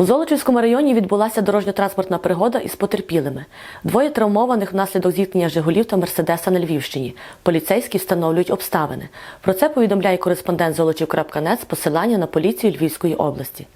У Золочівському районі відбулася дорожньо-транспортна пригода із потерпілими. Двоє травмованих внаслідок зіткнення Жигулів та Мерседеса на Львівщині. Поліцейські встановлюють обставини. Про це повідомляє кореспондент Золочів.нет з посилання на поліцію Львівської області.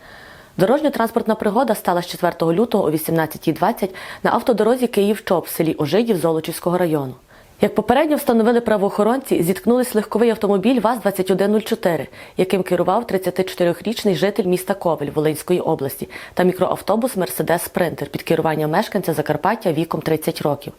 Дорожньо-транспортна пригода сталася 4 лютого о 18.20 на автодорозі Київ-Чоп в селі Ожидів Золочівського району. Як попередньо встановили правоохоронці, зіткнулись легковий автомобіль ВАЗ-2104, яким керував 34-річний житель міста Ковель Волинської області, та мікроавтобус Мерседес Спринтер під керуванням мешканця Закарпаття віком 30 років.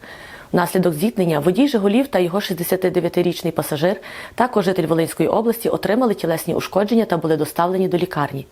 Внаслідок зіткнення водій Жигулів та його 69-річний пасажир, також житель Волинської області, отримали тілесні ушкодження та були доставлені до лікарні.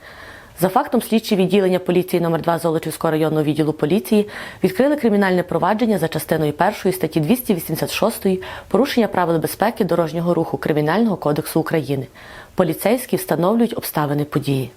За фактом слідчі відділення поліції номер 2 Золочівського районного відділу поліції відкрили кримінальне провадження за частиною 1 статті 286 порушення правил безпеки дорожнього руху Кримінального кодексу України. Поліцейські встановлюють обставини події.